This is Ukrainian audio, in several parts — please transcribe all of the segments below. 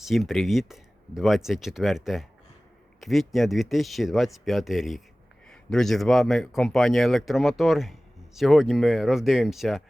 Всім привіт! 24 квітня 2025 рік. Друзі, з вами компанія Електромотор. Сьогодні ми роздивимося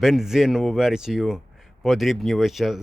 бензинову версію подрібнювача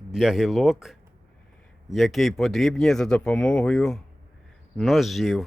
для гілок, який подрібнює за допомогою ножів.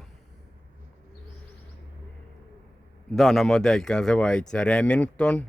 Дана моделька називається Remington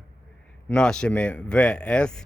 нашими VS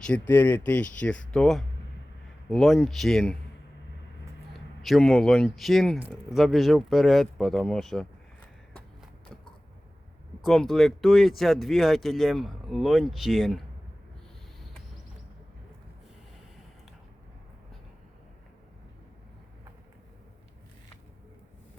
4100 Лончин. Чому лончин забіжу вперед? Тому що комплектується двигателем лончин.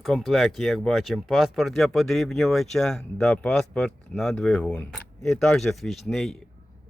В комплекті, як бачимо, паспорт для подрібнювача та паспорт на двигун. І також свічний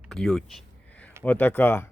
ключ. Отака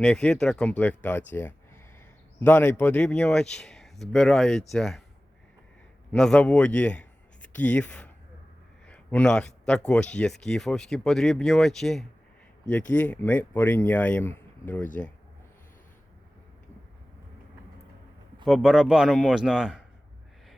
нехитра комплектація. Даний подрібнювач збирається на заводі Скіф. У нас також є скіфовські подрібнювачі, які ми порівняємо, друзі. По барабану можна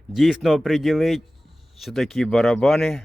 дійсно оприділити, що такі барабани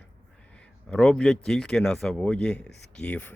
роблять тільки на заводі Скіф.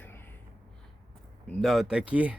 Да, такі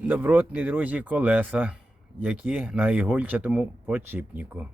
добротні, друзі, колеса, які на ігольчатому почіпніку.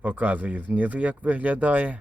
Показую знизу, як виглядає.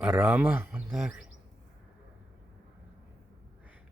Рама, отак,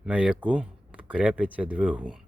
на яку крепиться двигун.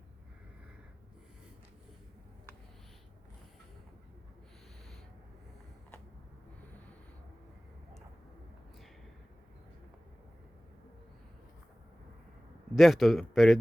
Дехто перед...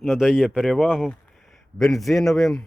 надає перевагу бензиновим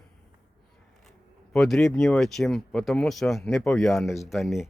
подрібнювачем, тому що не пов'язані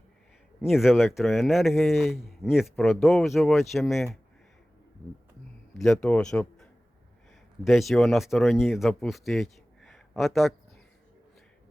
ні з електроенергією, ні з продовжувачами для того, щоб десь його на стороні запустити. А так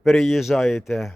переїжджаєте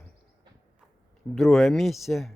в друге місце,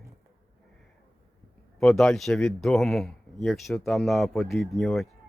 подальше від дому, якщо там треба подрібнювати.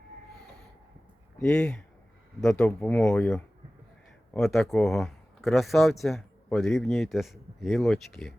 І за допомогою отакого красавця подрібнюєте гілочки.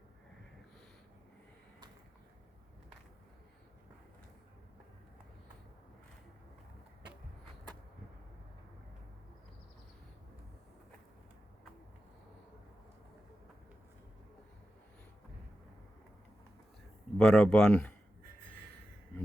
Барабан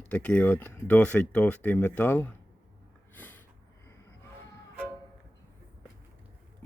такий от досить товстий метал.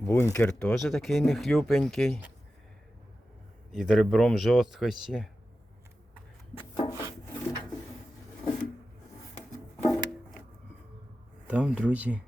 Бункер теж такий нехлюпенький. І ребром жорсткості. Там, друзі,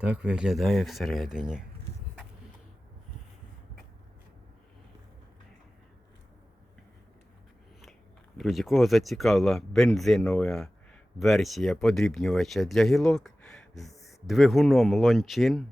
так виглядає всередині. Друзі, кого зацікавила бензинова версія подрібнювача для гілок з двигуном лончин.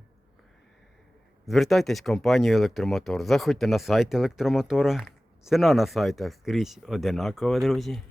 Звертайтесь в компанію Електромотор. Заходьте на сайт електромотора. Ціна на сайтах скрізь одинакова, друзі.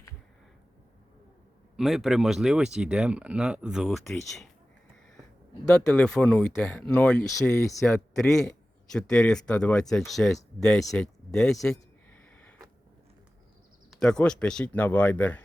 Ми при можливості йдемо на зустріч. Дотелефонуйте 063 426 10 10. Також пишіть на Viber.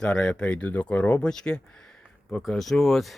Зараз я перейду до коробочки. Покажу от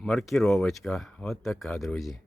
маркіровочка. От така, друзі.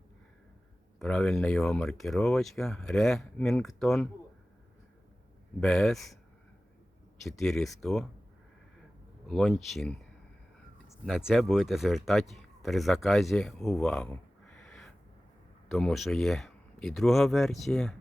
Правильна його маркировочка. Remington BS 400 Лончин. На це будете звертати при заказі увагу. Тому що є і друга версія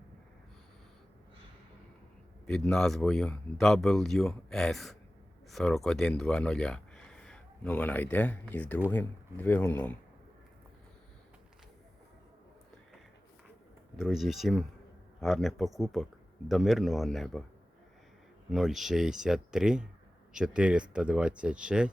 під назвою WS 4120. Ну, вона йде із другим двигуном. Друзі, всім гарних покупок до мирного неба. 063 426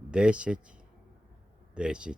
10 10.